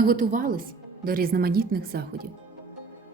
готувались до різноманітних заходів,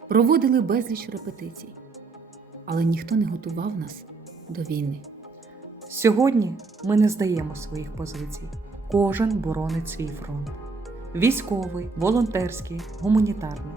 проводили безліч репетицій, але ніхто не готував нас до війни. Сьогодні ми не здаємо своїх позицій. Кожен боронить свій фронт. Військовий, волонтерський, гуманітарний.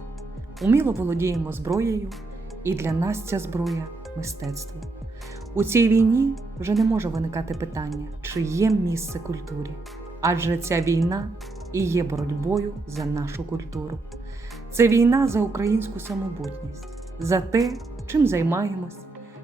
Уміло володіємо зброєю, і для нас ця зброя мистецтво. У цій війні вже не може виникати питання, чи є місце культурі, адже ця війна і є боротьбою за нашу культуру. Це війна за українську самобутність, за те, чим займаємось,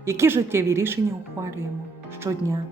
які життєві рішення ухвалюємо щодня,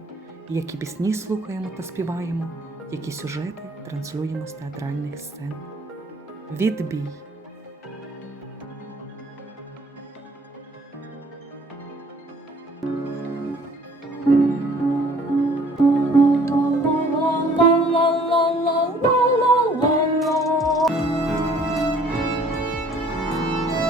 які пісні слухаємо та співаємо, які сюжети транслюємо з театральних сцен. Відбій.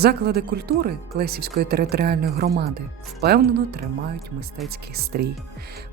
Заклади культури Клесівської територіальної громади впевнено тримають мистецький стрій,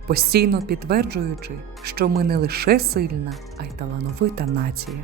постійно підтверджуючи, що ми не лише сильна, а й талановита нація.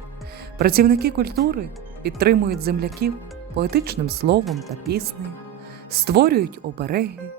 Працівники культури підтримують земляків поетичним словом та піснею, створюють обереги,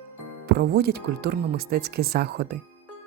проводять культурно-мистецькі заходи,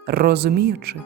розуміючи,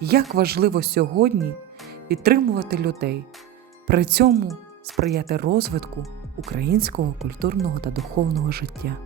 як важливо сьогодні підтримувати людей, при цьому сприяти розвитку українського культурного та духовного життя.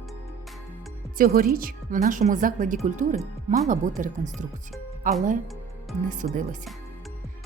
Цьогоріч в нашому закладі культури мала бути реконструкція, але не судилося.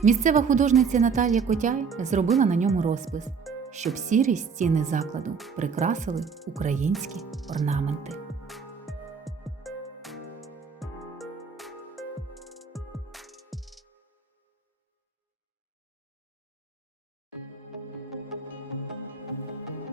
Місцева художниця Наталія Котяй зробила на ньому розпис, щоб сірі стіни закладу прикрасили українські орнаменти.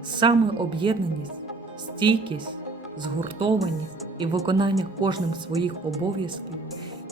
Саме об'єднаність, стійкість, згуртованість і виконання кожним своїх обов'язків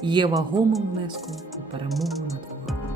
є вагомим внеском у перемогу над ворогом.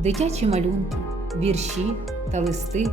Дитячі малюнки, вірші та листи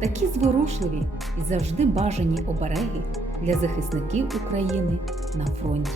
такі зворушливі і завжди бажані обереги для захисників України на фронті.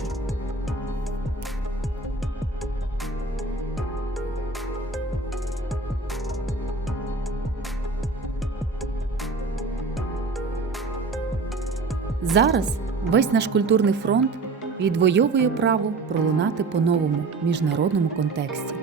Зараз весь наш культурний фронт відвоює право пролунати по-новому міжнародному контексті,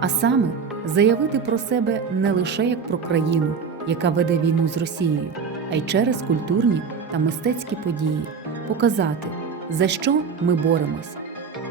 а саме заявити про себе не лише як про країну, яка веде війну з Росією, а й через культурні та мистецькі події, показати, за що ми боремось.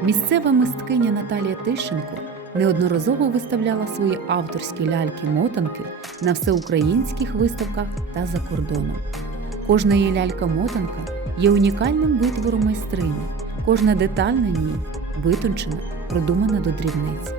Місцева мисткиня Наталія Тищенко неодноразово виставляла свої авторські ляльки-мотанки на всеукраїнських виставках та за кордоном. Кожна її лялька-мотанка є унікальним витвором майстрині. Кожна деталь на ній витончена, продумана до дрібниць.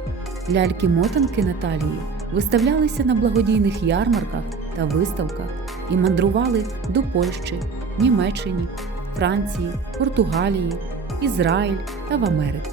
Ляльки-мотанки Наталії виставлялися на благодійних ярмарках та виставках і мандрували до Польщі, Німеччині, Франції, Португалії, Ізраїль та в Америку.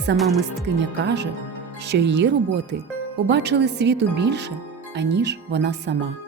Сама мисткиня каже, що її роботи побачили світу більше, аніж вона сама.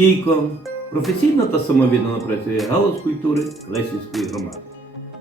Стійко, професійно та самовіддано працює галузь культури Лесівської громади.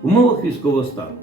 В умовах військового стану.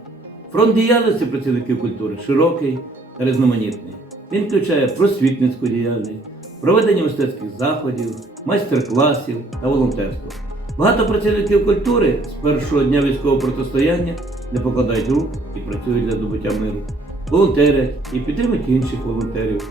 Фронт діяльності працівників культури широкий та різноманітний. Він включає просвітницьку діяльність, проведення мистецьких заходів, майстер-класів та волонтерство. Багато працівників культури з першого дня військового протистояння не покладають рук і працюють для здобуття миру. Волонтерять і підтримують інших волонтерів,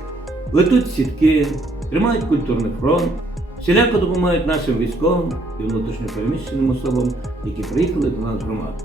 плетуть сітки, тримають культурний фронт, всіляко допомагають нашим військовим і внутрішньопереміщеним особам, які приїхали до нас в громаду.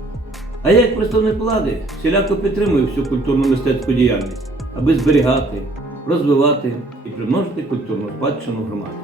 А я, як представник влади, всіляко підтримую всю культурну мистецьку діяльність, аби зберігати, розвивати і примножити культурну спадщину громади.